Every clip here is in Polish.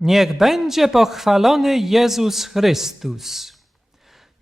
Niech będzie pochwalony Jezus Chrystus.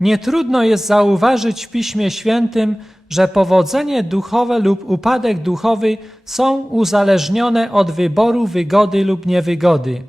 Nie trudno jest zauważyć w Piśmie Świętym, że powodzenie duchowe lub upadek duchowy są uzależnione od wyboru wygody lub niewygody.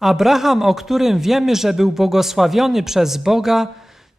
Abraham, o którym wiemy, że był błogosławiony przez Boga,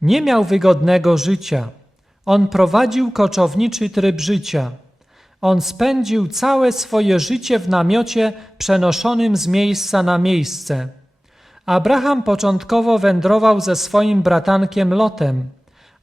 nie miał wygodnego życia. On prowadził koczowniczy tryb życia. On spędził całe swoje życie w namiocie przenoszonym z miejsca na miejsce. Abraham początkowo wędrował ze swoim bratankiem Lotem,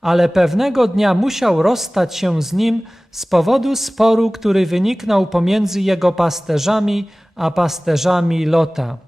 ale pewnego dnia musiał rozstać się z nim z powodu sporu, który wyniknął pomiędzy jego pasterzami a pasterzami Lota.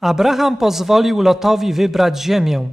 Abraham pozwolił Lotowi wybrać ziemię.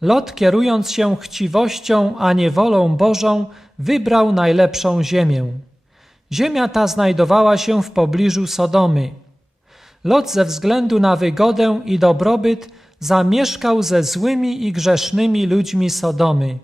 Lot, kierując się chciwością, a nie wolą Bożą, wybrał najlepszą ziemię. Ziemia ta znajdowała się w pobliżu Sodomy. Lot ze względu na wygodę i dobrobyt zamieszkał ze złymi i grzesznymi ludźmi Sodomy.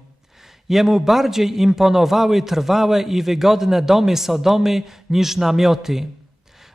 Jemu bardziej imponowały trwałe i wygodne domy Sodomy niż namioty.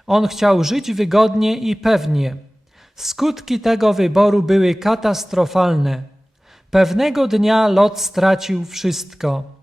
On chciał żyć wygodnie i pewnie. Skutki tego wyboru były katastrofalne. Pewnego dnia Lot stracił wszystko.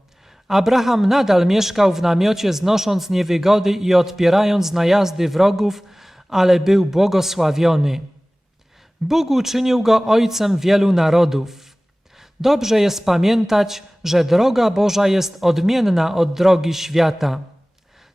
Abraham nadal mieszkał w namiocie, znosząc niewygody i odpierając najazdy wrogów, ale był błogosławiony. Bóg uczynił go ojcem wielu narodów. Dobrze jest pamiętać, że droga Boża jest odmienna od drogi świata.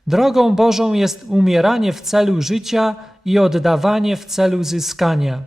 Drogą Bożą jest umieranie w celu życia i oddawanie w celu zyskania.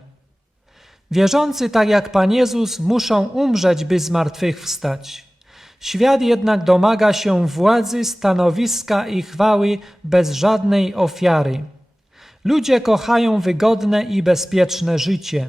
Wierzący, tak jak Pan Jezus, muszą umrzeć, by zmartwychwstać. Świat jednak domaga się władzy, stanowiska i chwały bez żadnej ofiary. Ludzie kochają wygodne i bezpieczne życie.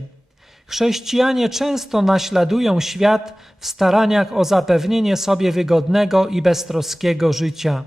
Chrześcijanie często naśladują świat w staraniach o zapewnienie sobie wygodnego i beztroskiego życia.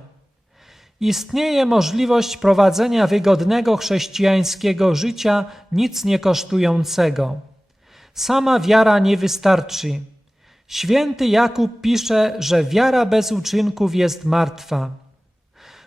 Istnieje możliwość prowadzenia wygodnego chrześcijańskiego życia nic nie kosztującego. Sama wiara nie wystarczy. Święty Jakub pisze, że wiara bez uczynków jest martwa.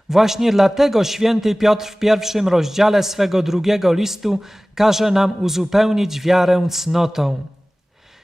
Właśnie dlatego święty Piotr w pierwszym rozdziale swego drugiego listu każe nam uzupełnić wiarę cnotą.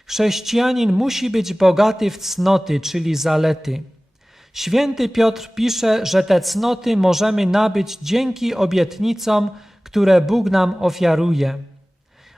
Chrześcijanin musi być bogaty w cnoty, czyli zalety. Święty Piotr pisze, że te cnoty możemy nabyć dzięki obietnicom, które Bóg nam ofiaruje.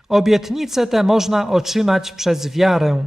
Obietnice te można otrzymać przez wiarę.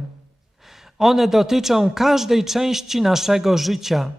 One dotyczą każdej części naszego życia.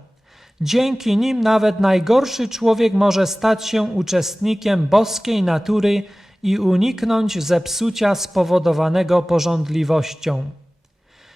Dzięki nim nawet najgorszy człowiek może stać się uczestnikiem boskiej natury i uniknąć zepsucia spowodowanego porządliwością.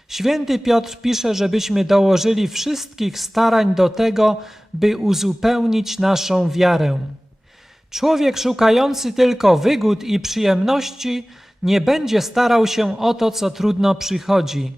Święty Piotr pisze, żebyśmy dołożyli wszystkich starań do tego, by uzupełnić naszą wiarę. Człowiek szukający tylko wygód i przyjemności nie będzie starał się o to, co trudno przychodzi.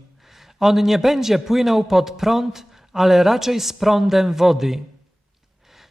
On nie będzie płynął pod prąd, ale raczej z prądem wody.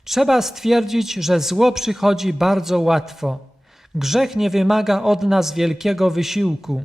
Trzeba stwierdzić, że zło przychodzi bardzo łatwo. Grzech nie wymaga od nas wielkiego wysiłku.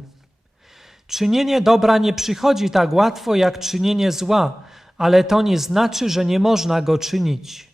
Czynienie dobra nie przychodzi tak łatwo jak czynienie zła, ale to nie znaczy, że nie można go czynić.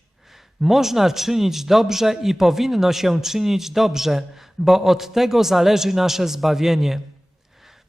Można czynić dobrze i powinno się czynić dobrze, bo od tego zależy nasze zbawienie.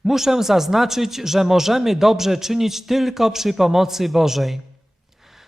Muszę zaznaczyć, że możemy dobrze czynić tylko przy pomocy Bożej.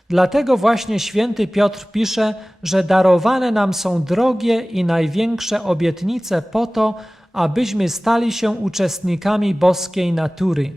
Dlatego właśnie święty Piotr pisze, że darowane nam są drogie i największe obietnice po to, abyśmy stali się uczestnikami boskiej natury.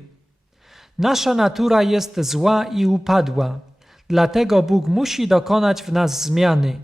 Nasza natura jest zła i upadła, dlatego Bóg musi dokonać w nas zmiany.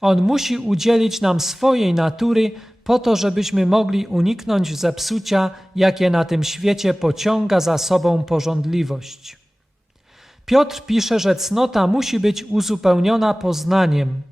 On musi udzielić nam swojej natury po to, żebyśmy mogli uniknąć zepsucia, jakie na tym świecie pociąga za sobą porządliwość. Piotr pisze, że cnota musi być uzupełniona poznaniem.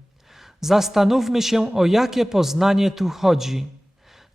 Zastanówmy się, o jakie poznanie tu chodzi.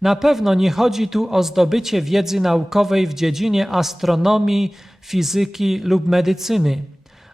Na pewno nie chodzi tu o zdobycie wiedzy naukowej w dziedzinie astronomii, fizyki lub medycyny,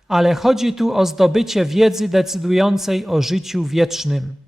ale chodzi tu o zdobycie wiedzy decydującej o życiu wiecznym.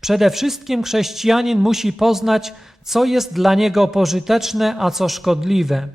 Przede wszystkim chrześcijanin musi poznać, co jest dla niego pożyteczne, a co szkodliwe.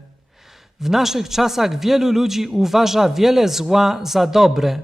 W naszych czasach wielu ludzi uważa wiele zła za dobre.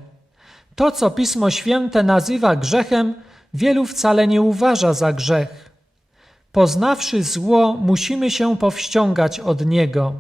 To, co Pismo Święte nazywa grzechem, wielu wcale nie uważa za grzech. Poznawszy zło, musimy się powściągać od niego.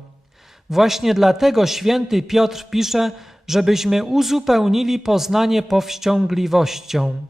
Właśnie dlatego święty Piotr pisze, żebyśmy uzupełnili poznanie powściągliwością.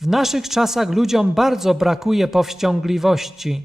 W naszych czasach ludziom bardzo brakuje powściągliwości.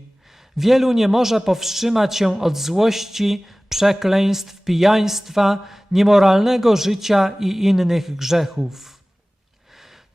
Wielu nie może powstrzymać się od złości, przekleństw, pijaństwa, niemoralnego życia i innych grzechów.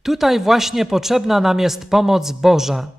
Tutaj właśnie potrzebna nam jest pomoc Boża.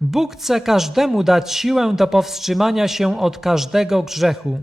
Bóg chce każdemu dać siłę do powstrzymania się od każdego grzechu.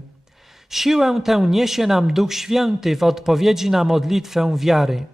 Siłę tę niesie nam Duch Święty w odpowiedzi na modlitwę wiary.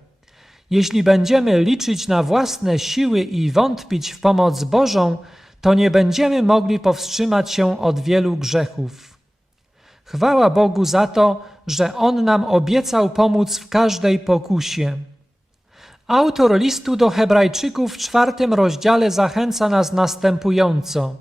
Jeśli będziemy liczyć na własne siły i wątpić w pomoc Bożą, to nie będziemy mogli powstrzymać się od wielu grzechów. Chwała Bogu za to, że On nam obiecał pomóc w każdej pokusie. Autor listu do Hebrajczyków w czwartym rozdziale zachęca nas następująco.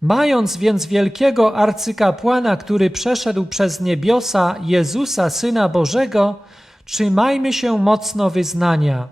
Mając więc wielkiego arcykapłana, który przeszedł przez niebiosa Jezusa, Syna Bożego, trzymajmy się mocno wyznania.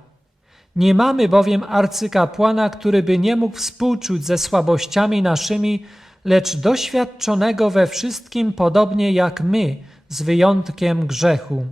Nie mamy bowiem arcykapłana, który by nie mógł współczuć ze słabościami naszymi, lecz doświadczonego we wszystkim podobnie jak my, z wyjątkiem grzechu.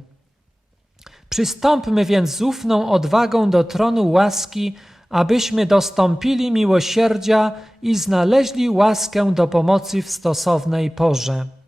Przystąpmy więc z ufną odwagą do tronu łaski, abyśmy dostąpili miłosierdzia i znaleźli łaskę do pomocy w stosownej porze.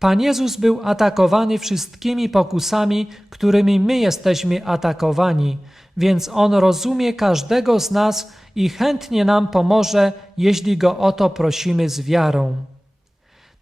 Pan Jezus był atakowany wszystkimi pokusami, którymi my jesteśmy atakowani, więc On rozumie każdego z nas i chętnie nam pomoże, jeśli Go o to prosimy z wiarą.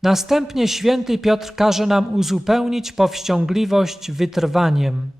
Następnie święty Piotr każe nam uzupełnić powściągliwość wytrwaniem.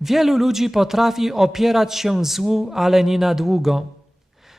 Wielu ludzi potrafi opierać się złu, ale nie na długo.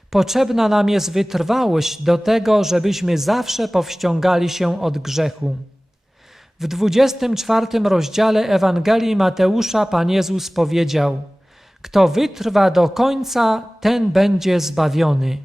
Potrzebna nam jest wytrwałość do tego, żebyśmy zawsze powściągali się od grzechu. W 24 rozdziale Ewangelii Mateusza Pan Jezus powiedział: Kto wytrwa do końca, ten będzie zbawiony.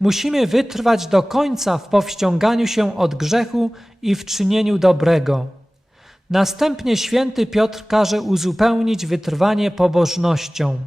Musimy wytrwać do końca w powściąganiu się od grzechu i w czynieniu dobrego. Następnie święty Piotr każe uzupełnić wytrwanie pobożnością.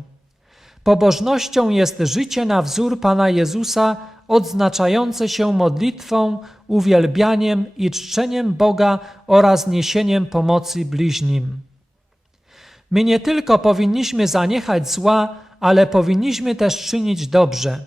Pobożnością jest życie na wzór Pana Jezusa, odznaczające się modlitwą, uwielbianiem i czczeniem Boga oraz niesieniem pomocy bliźnim. My nie tylko powinniśmy zaniechać zła, ale powinniśmy też czynić dobrze.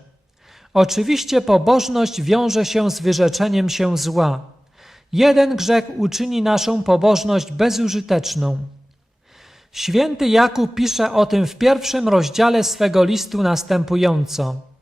Oczywiście pobożność wiąże się z wyrzeczeniem się zła. Jeden grzech uczyni naszą pobożność bezużyteczną. Święty Jakub pisze o tym w pierwszym rozdziale swego listu następująco.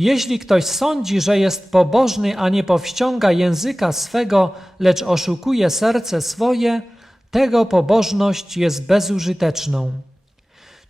Jeśli ktoś sądzi, że jest pobożny, a nie powściąga języka swego, lecz oszukuje serce swoje, tego pobożność jest bezużyteczną.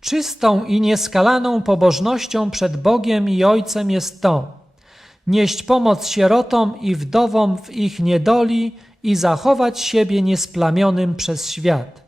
Czystą i nieskalaną pobożnością przed Bogiem i Ojcem jest to, nieść pomoc sierotom i wdowom w ich niedoli i zachować siebie niesplamionym przez świat.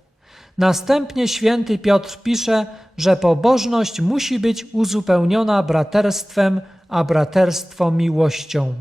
Następnie święty Piotr pisze, że pobożność musi być uzupełniona braterstwem, a braterstwo miłością.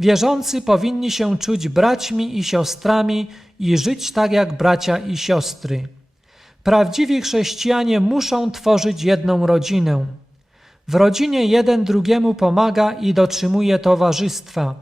Wierzący powinni się czuć braćmi i siostrami i żyć tak jak bracia i siostry. Prawdziwi chrześcijanie muszą tworzyć jedną rodzinę. W rodzinie jeden drugiemu pomaga i dotrzymuje towarzystwa.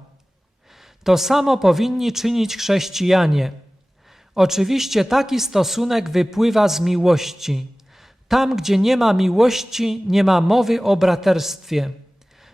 To samo powinni czynić chrześcijanie. Oczywiście taki stosunek wypływa z miłości. Tam, gdzie nie ma miłości, nie ma mowy o braterstwie.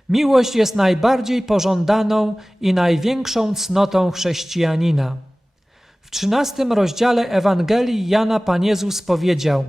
Miłość jest najbardziej pożądaną i największą cnotą chrześcijanina. W trzynastym rozdziale Ewangelii Jana Pan Jezus powiedział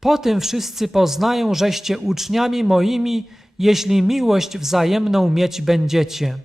Po tym wszyscy poznają, żeście uczniami moimi, jeśli miłość wzajemną mieć będziecie.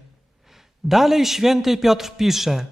Dalej święty Piotr pisze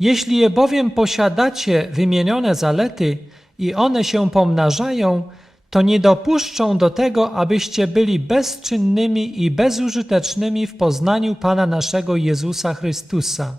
Jeśli je bowiem posiadacie wymienione zalety i one się pomnażają, to nie dopuszczą do tego, abyście byli bezczynnymi i bezużytecznymi w poznaniu Pana naszego Jezusa Chrystusa.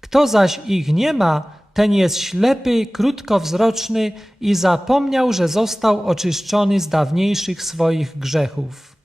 Kto zaś ich nie ma, ten jest ślepy, krótkowzroczny i zapomniał, że został oczyszczony z dawniejszych swoich grzechów.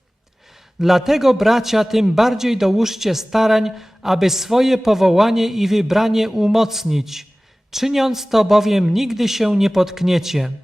Dlatego, bracia, tym bardziej dołóżcie starań, aby swoje powołanie i wybranie umocnić, czyniąc to bowiem nigdy się nie potkniecie.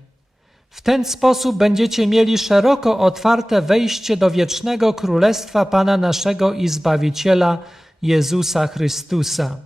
W ten sposób będziecie mieli szeroko otwarte wejście do wiecznego królestwa Pana naszego i Zbawiciela Jezusa Chrystusa.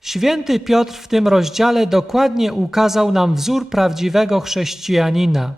Święty Piotr w tym rozdziale dokładnie ukazał nam wzór prawdziwego chrześcijanina.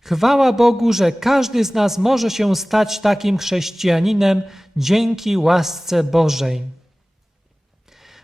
Chwała Bogu, że każdy z nas może się stać takim chrześcijaninem dzięki łasce Bożej.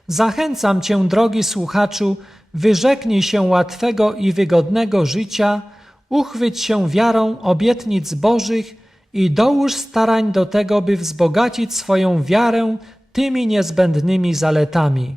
Zachęcam Cię, drogi słuchaczu, wyrzeknij się łatwego i wygodnego życia, uchwyć się wiarą obietnic Bożych i dołóż starań do tego, by wzbogacić swoją wiarę tymi niezbędnymi zaletami.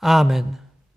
Amen.